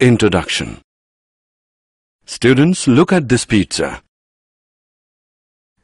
Introduction Students, look at this pizza.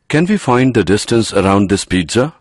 Can we find the distance around this pizza?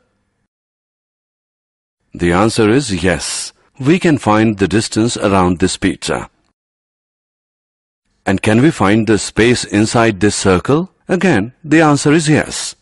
The answer is yes. We can find the distance around this pizza. And can we find the space inside this circle? Again, the answer is yes.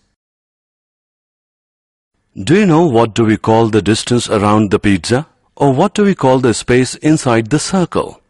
Do you know what do we call the distance around the pizza? Or what do we call the space inside the circle?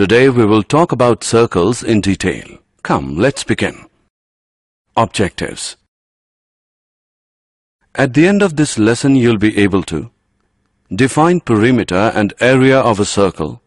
Today we will talk about circles in detail. Come, let's begin. Objectives At the end of this lesson you'll be able to Define perimeter and area of a circle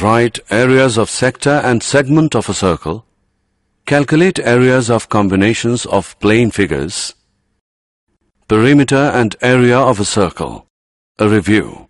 Write areas of sector and segment of a circle Calculate areas of combinations of plane figures Perimeter and area of a circle A review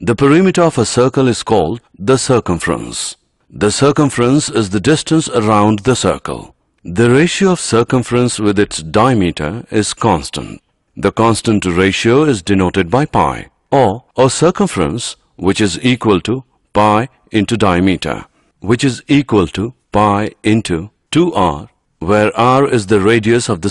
The perimeter of a circle is called the circumference. The circumference is the distance around the circle. The ratio of circumference with its diameter is constant. The constant ratio is denoted by pi or a circumference which is equal to pi into diameter which is equal to pi into 2r where r is the radius of the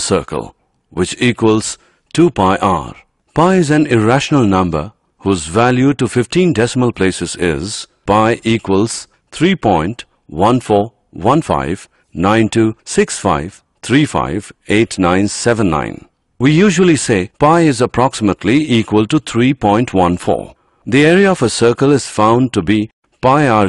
circle which equals 2 pi r. Pi is an irrational number whose value to 15 decimal places is pi equals 3.14159265358979. We usually say pi is approximately equal to 3.14. The area of a circle is found to be pi r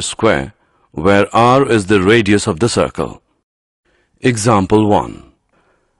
square where r is the radius of the circle. Example 1.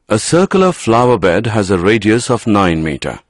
A circular flower bed has a radius of 9 meter.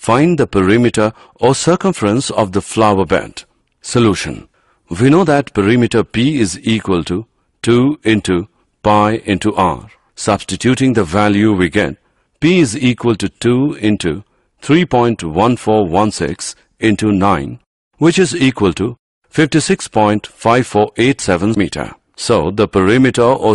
Find the perimeter or circumference of the flower bed. Solution. We know that perimeter P is equal to 2 into pi into r. Substituting the value we get, P is equal to 2 into 3.1416 into 9, which is equal to 56.5487 meter. So, the perimeter or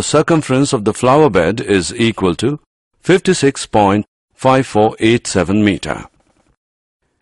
circumference of the flower bed is equal to 56.5487 meter.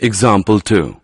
Example 2.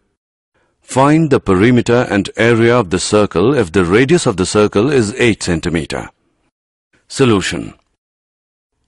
Find the perimeter and area of the circle if the radius of the circle is 8 centimeter. Solution.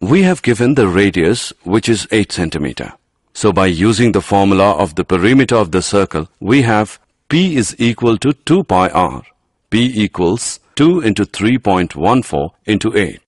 We have given the radius which is 8 centimeter. So by using the formula of the perimeter of the circle, we have P is equal to 2 pi r. P equals 2 into 3.14 into 8.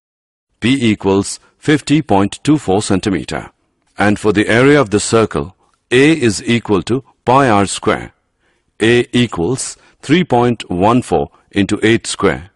P equals 50.24 centimeter. And for the area of the circle, A is equal to pi r square. A equals 3.14 into 8 square.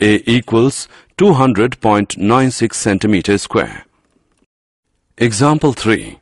A equals 200.96 centimeter square. Example 3.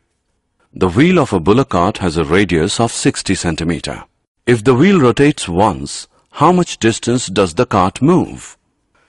The wheel of a bullock cart has a radius of 60 centimeter. If the wheel rotates once, how much distance does the cart move?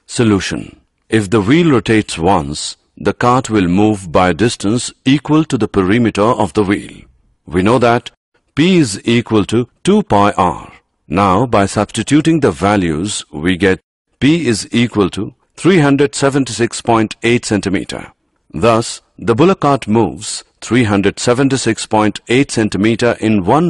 Solution. If the wheel rotates once, the cart will move by a distance equal to the perimeter of the wheel. We know that P is equal to 2 pi r. Now by substituting the values we get P is equal to 376.8 centimeter. Thus the bullock cart moves 376.8 centimeter in one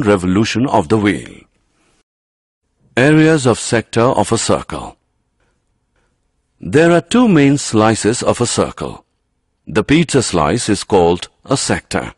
revolution of the wheel. Areas of sector of a circle There are two main slices of a circle. The pizza slice is called a sector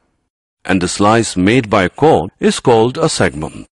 and the slice made by a chord is called a segment.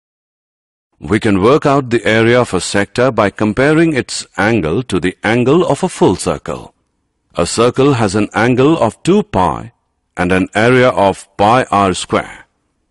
We can work out the area of a sector by comparing its angle to the angle of a full circle. A circle has an angle of 2 pi and an area of pi r square.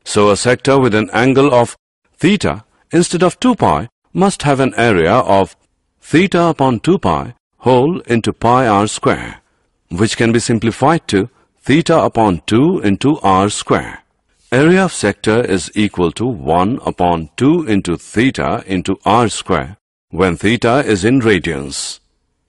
So a sector with an angle of theta instead of 2 pi must have an area of theta upon 2 pi whole into pi r square which can be simplified to theta upon 2 into r square. Area of sector is equal to 1 upon 2 into theta into r square when theta is in radians.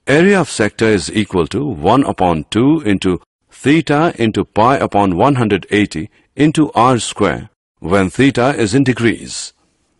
Area of sector is equal to 1 upon 2 into theta into pi upon 180 into r square when theta is in degrees.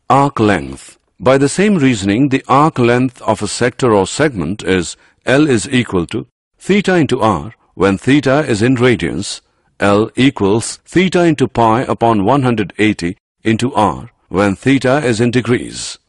Arc length. By the same reasoning, the arc length of a sector or segment is L is equal to theta into r when theta is in radians, L equals theta into pi upon 180 into r when theta is in degrees.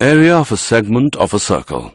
Area of a segment of a circle.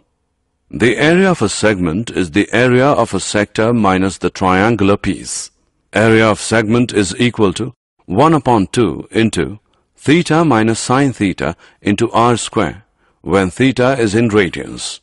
The area of a segment is the area of a sector minus the triangular piece. Area of segment is equal to 1 upon 2 into theta minus sine theta into r square when theta is in radians.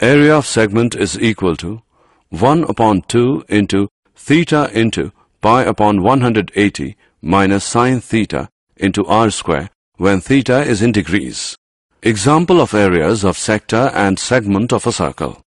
Area of segment is equal to 1 upon 2 into theta into pi upon 180 minus sine theta into r square when theta is in degrees. Example of areas of sector and segment of a circle.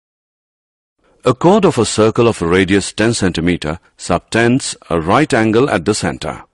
A chord of a circle of a radius 10 cm subtends a right angle at the center.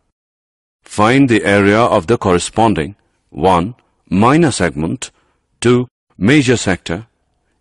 Find the area of the corresponding 1. Minor segment 2. Major sector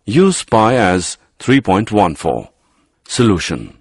Use pi as 3.14 Solution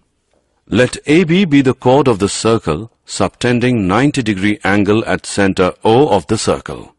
Let AB be the chord of the circle subtending 90 degree angle at center O of the circle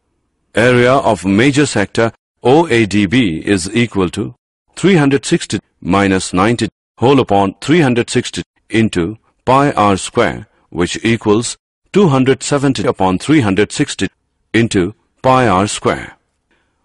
area of major sector OADB is equal to 360 minus 90 whole upon 360 into pi r square which equals 270 upon 360 into pi r square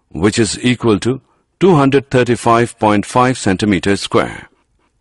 which is equal to 235.5 centimeters square.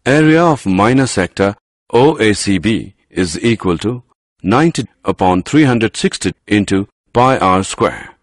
Area of minor sector OACB is equal to 90 upon 360 into pi r square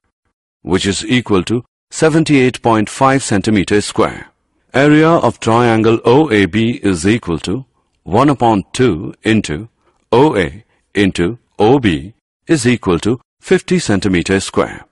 which is equal to 78.5 centimeters square. Area of triangle OAB is equal to 1 upon 2 into OA into OB is equal to 50 centimeters square.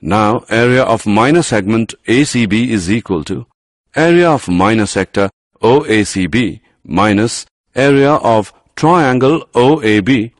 Now area of minor segment ACB is equal to area of minor sector OACB minus area of triangle OAB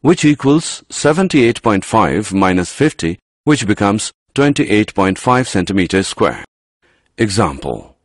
which equals 78.5 minus 50 which becomes 28.5 centimeters square. Example.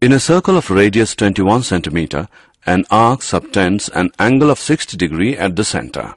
In a circle of radius 21 centimeter, an arc subtends an angle of 60 degree at the center.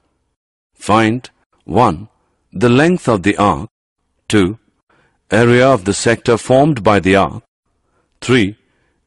Find 1. The length of the arc 2. Area of the sector formed by the arc 3.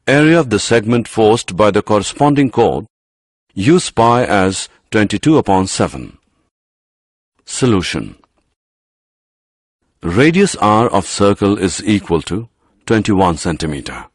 Area of the segment forced by the corresponding chord Use pi as 22 upon 7. Solution Radius r of circle is equal to 21 centimeter.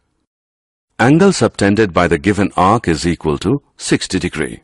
Angle subtended by the given arc is equal to 60 degree.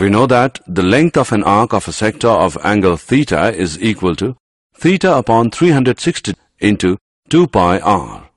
We know that the length of an arc of a sector of angle theta is equal to theta upon 360 into 2 pi r.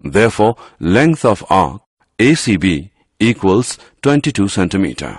Therefore, length of arc ACB equals 22 centimeter.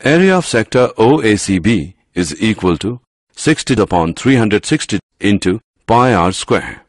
Area of sector OACB is equal to 60 upon 360 into pi r square.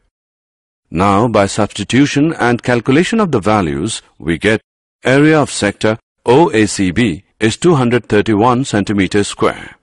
Now by substitution and calculation of the values, we get area of sector OACB is 231 centimeters square.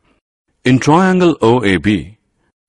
In triangle OAB,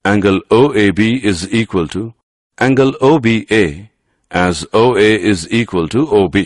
angle OAB is equal to angle OBA as OA is equal to OB.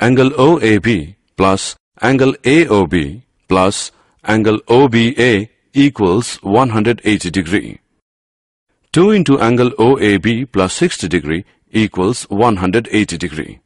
Angle OAB plus angle AOB plus angle OBA equals 180 degree. 2 into angle OAB plus 60 degree equals 180 degree.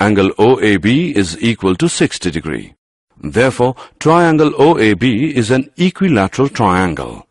Angle OAB is equal to 60 degree. Therefore, triangle OAB is an equilateral triangle.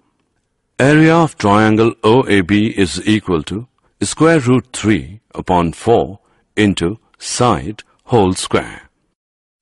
Area of triangle OAB is equal to square root 3 upon 4 into side whole square.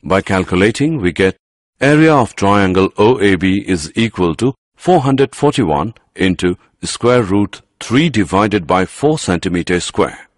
By calculating, we get Area of triangle OAB is equal to 441 into square root 3 divided by 4 centimeter square.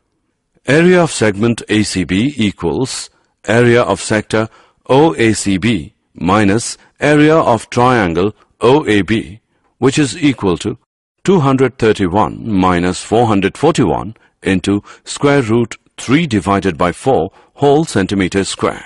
Area of segment ACB equals area of sector OACB minus area of triangle OAB which is equal to 231 minus 441 into square root 3 divided by 4 whole centimeter square.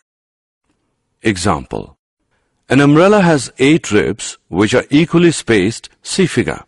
Example an umbrella has eight ribs which are equally spaced, see figure.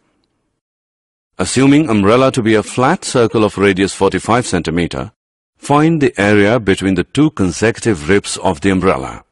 Assuming umbrella to be a flat circle of radius 45 centimeter, find the area between the two consecutive ribs of the umbrella.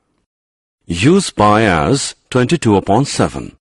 Use pi as 22 upon 7.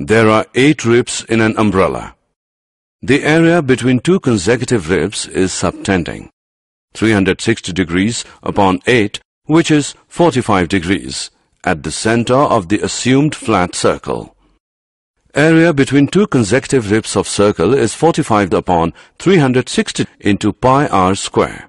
There are 8 ribs in an umbrella. The area between two consecutive ribs is subtending. 360 degrees upon 8 which is 45 degrees at the center of the assumed flat circle. Area between two consecutive ribs of circle is 45 upon 360 into pi r square.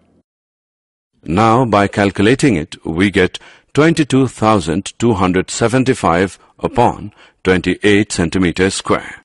Now by calculating it, we get 22,275 upon 28 centimeters square.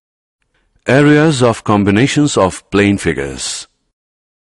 Areas of combinations of plane figures.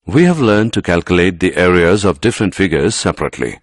We have learned to calculate the areas of different figures separately.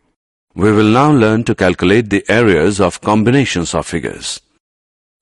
We will now learn to calculate the areas of combinations of figures.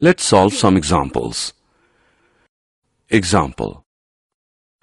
Let's solve some examples. Example.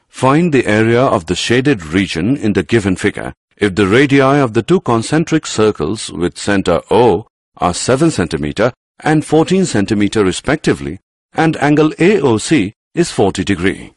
Find the area of the shaded region in the given figure if the radii of the two concentric circles with center O are 7 cm and 14 cm respectively and angle AOC is 40 degree.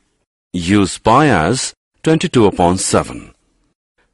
Use pi as 22 upon 7.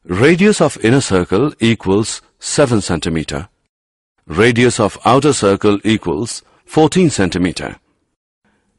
Radius of inner circle equals 7 cm. Radius of outer circle equals 14 centimeter.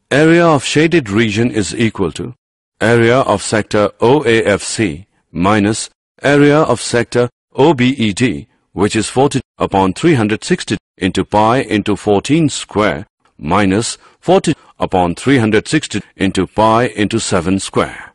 Area of shaded region is equal to area of sector OAFC minus area of sector OBED which is 40 upon 360 into pi into 14 square minus 40 upon 360 into pi into 7 square.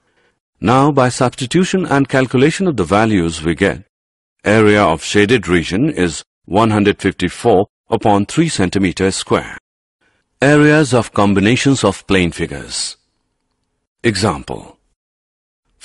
Now by substitution and calculation of the values we get area of shaded region is 154 upon 3 centimeters square. Areas of combinations of plane figures. Example.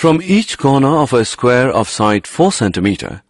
From each corner of a square of side 4 cm,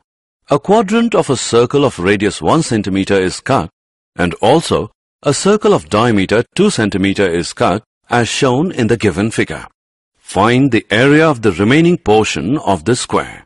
a quadrant of a circle of radius 1 cm is cut and also a circle of diameter 2 cm is cut as shown in the given figure. Find the area of the remaining portion of the square.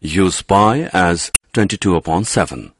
Use pi as 22 upon 7.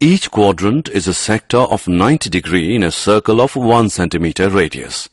Each quadrant is a sector of 90 degree in a circle of 1 centimeter radius.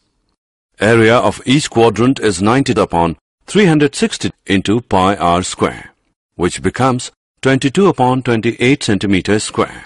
Area of each quadrant is 90 upon 360 into pi r square, which becomes 22 upon 28 centimeters square.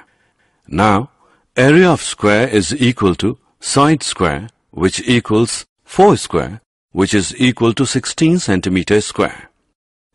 Now, area of square is equal to side square, which equals 4 square, which is equal to 16 centimeters square.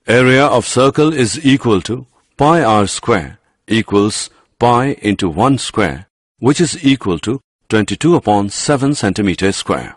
Area of circle is equal to pi r square equals pi into 1 square, which is equal to 22 upon 7 centimeters square.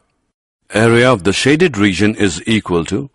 Area of the shaded region is equal to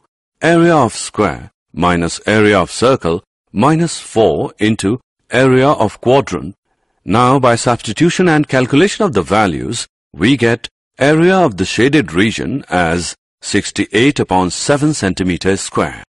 area of square minus area of circle minus 4 into area of quadrant. Now by substitution and calculation of the values, we get area of the shaded region as 68 upon 7 centimeters square.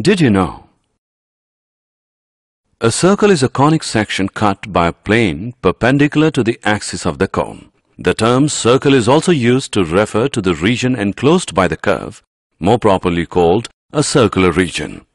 Did you know? A circle is a conic section cut by a plane perpendicular to the axis of the cone. The term circle is also used to refer to the region enclosed by the curve, more properly called a circular region.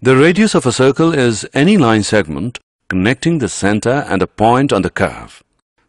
The radius of a circle is any line segment connecting the center and a point on the curve.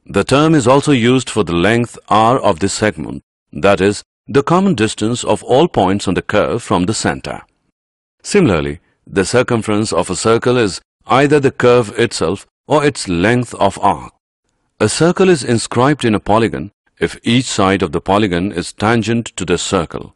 The term is also used for the length r of this segment, that is, the common distance of all points on the curve from the center. Similarly, the circumference of a circle is either the curve itself or its length of arc. A circle is inscribed in a polygon if each side of the polygon is tangent to the circle.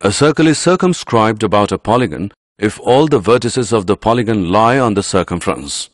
A circle is circumscribed about a polygon if all the vertices of the polygon lie on the circumference.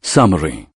Summary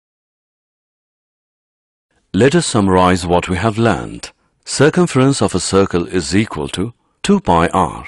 Let us summarize what we have learned. Circumference of a circle is equal to 2 pi r.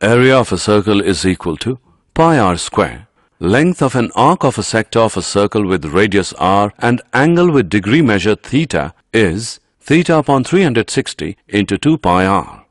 Area of a circle is equal to pi r square. Length of an arc of a sector of a circle with radius r and angle with degree measure theta is theta upon 360 into 2 pi r.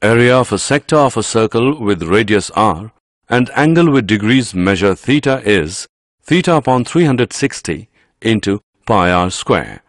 Area of a sector of a circle with radius r and angle with degrees measure theta is theta upon 360 into pi r square.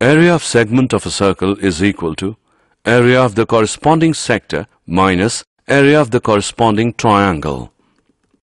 Area of segment of a circle is equal to area of the corresponding sector minus area of the corresponding triangle.